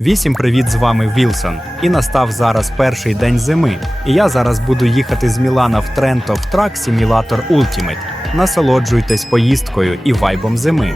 Вісім привіт з вами Вілсон. І настав зараз перший день зими. І я зараз буду їхати з Мілана в Тренто в трак Simulator Ultimate. Насолоджуйтесь поїздкою і вайбом зими.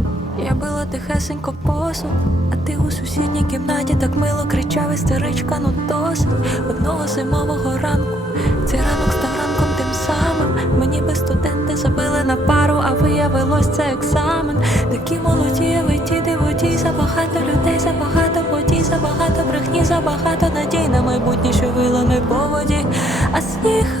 Тихесенько посуд, а ти у сусідній кімнаті так мило кричав істеричка, ну досить Одного зимового ранку цей ранок став ранком тим самим. Мені би студенти забили на пару, а виявилось це екзамен. Такі молоді, а ви ті диводі, забагато людей, забагато подій, забагато брехні, забагато надій на майбутнє, що вилами по воді, а сніг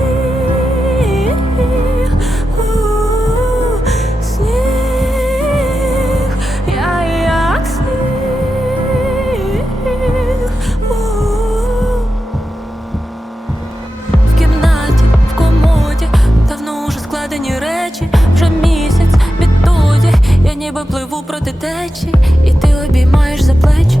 проти течі, і ти обіймаєш за плечі,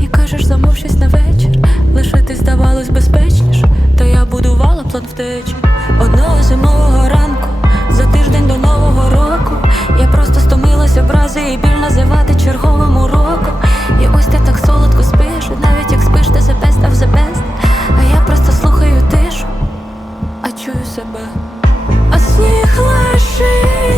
і кажеш, замовшись на вечір. лише ти, здавалось безпечніше, То я будувала план втечі. Одного зимового ранку, за тиждень до нового року. Я просто стомилась образи і біль називати черговим уроком. І ось ти так солодко спиш.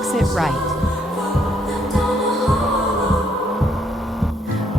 Exit right.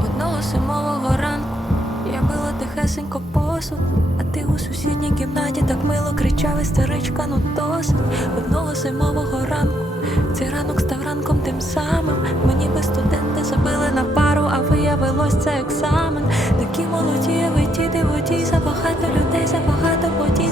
Одного зимового ранку я била тихесенько посуд, а ти у сусідній кімнаті так мило кричав істеричка, ну досить Одного зимового ранку цей ранок став ранком тим самим. Мені би студенти забили на пару, а виявилось це екзамен. Такі молоді, ви ті диводі, забагато людей, забагато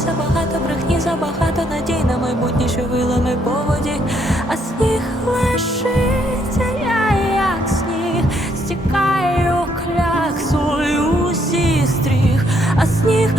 забагато брехні, забагато надій на майбутнє, що вилами по воді, а сніг лишиться, я як сніг, стікаю кляксою зі стріх, а сніг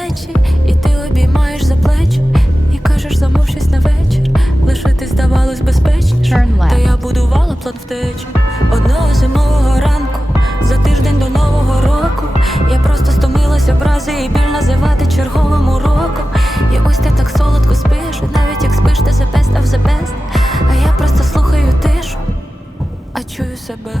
себе.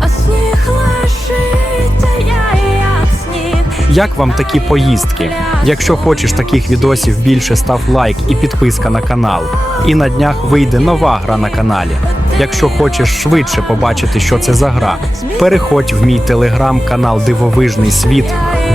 А сніг лежить, а я як сніг. Як вам такі поїздки? Якщо хочеш таких відосів більше, став лайк і підписка на канал. І на днях вийде нова гра на каналі. Якщо хочеш швидше побачити, що це за гра, переходь в мій телеграм-канал Дивовижний світ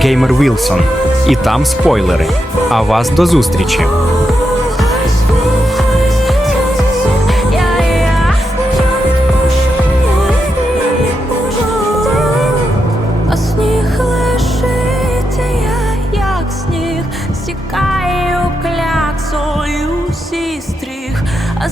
Геймер Вілсон. І там спойлери. А вас до зустрічі!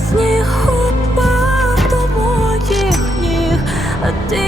Сніг упав до моїх ніг, а ти